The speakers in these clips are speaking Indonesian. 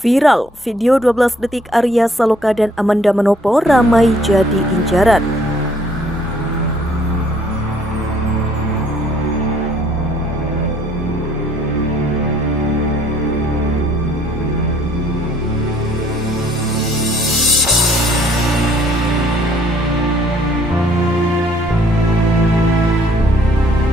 Viral, video 12 detik Arya Saloka dan Amanda Manopo ramai jadi incaran.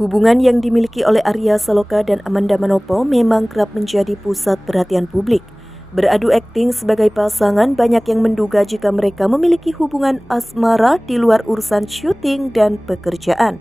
Hubungan yang dimiliki oleh Arya Saloka dan Amanda Manopo memang kerap menjadi pusat perhatian publik. Beradu akting sebagai pasangan, banyak yang menduga jika mereka memiliki hubungan asmara di luar urusan syuting dan pekerjaan.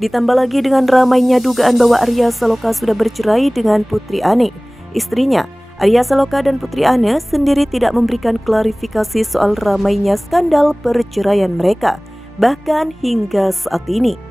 Ditambah lagi dengan ramainya dugaan bahwa Arya Saloka sudah bercerai dengan Putri Ane, istrinya. Arya Saloka dan Putri Ane sendiri tidak memberikan klarifikasi soal ramainya skandal perceraian mereka, bahkan hingga saat ini.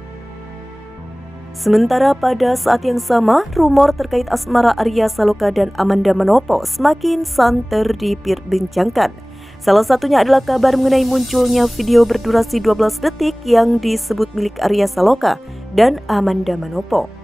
Sementara pada saat yang sama, rumor terkait asmara Arya Saloka dan Amanda Manopo semakin santer diperbincangkan. Salah satunya adalah kabar mengenai munculnya video berdurasi 12 detik yang disebut milik Arya Saloka dan Amanda Manopo.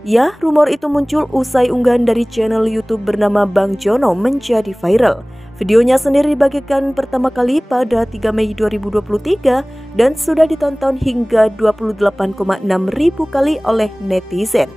Ya, rumor itu muncul usai unggahan dari channel YouTube bernama Bang Jono menjadi viral. Videonya sendiri dibagikan pertama kali pada 3 Mei 2023 dan sudah ditonton hingga 28,6 ribu kali oleh netizen.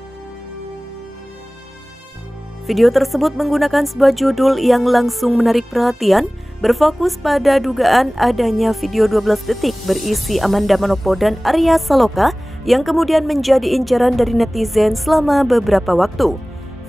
Video tersebut menggunakan sebuah judul yang langsung menarik perhatian, berfokus pada dugaan adanya video 12 detik berisi Amanda Manopo dan Arya Saloka yang kemudian menjadi incaran dari netizen selama beberapa waktu.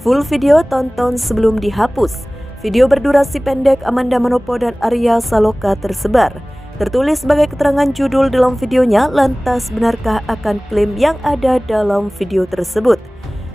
Full video tonton sebelum dihapus. Video berdurasi pendek Amanda Manopo dan Arya Saloka tersebar. Tertulis sebagai keterangan judul dalam videonya, lantas benarkah akan klaim yang ada dalam video tersebut?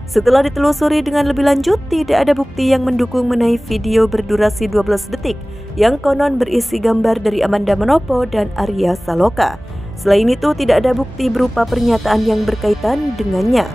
Setelah ditelusuri dengan lebih lanjut, tidak ada bukti yang mendukung mengenai video berdurasi 12 detik yang konon berisi gambar dari Amanda Manopo dan Arya Saloka. Selain itu, tidak ada bukti berupa pernyataan yang berkaitan dengannya.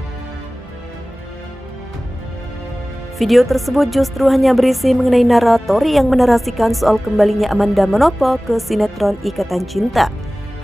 Video tersebut justru hanya berisi mengenai narator yang menarasikan soal kembalinya Amanda Manopo ke sinetron Ikatan Cinta.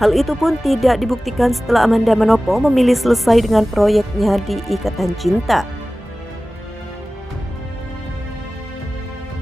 Hal itu pun tidak dibuktikan setelah Amanda Manopo memilih selesai dengan proyeknya di Ikatan Cinta.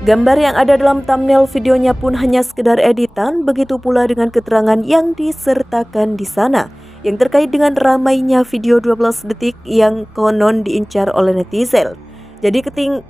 Gambar yang ada dalam thumbnail videonya pun hanya sekedar editan, begitu pula dengan keterangan yang disertakan di sana yang terkait dengan ramainya video 12 detik yang konon diincar oleh netizen. Jadi keting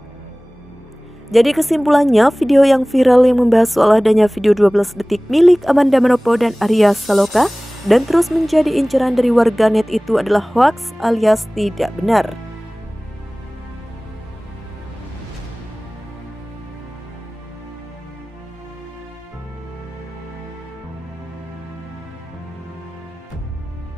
jadi kesimpulannya, video yang viral yang membahas soal adanya video 12 detik milik Amanda Manopo dan Arya Saloka dan terus menjadi inceran dari warganet itu adalah hoax alias tidak benar.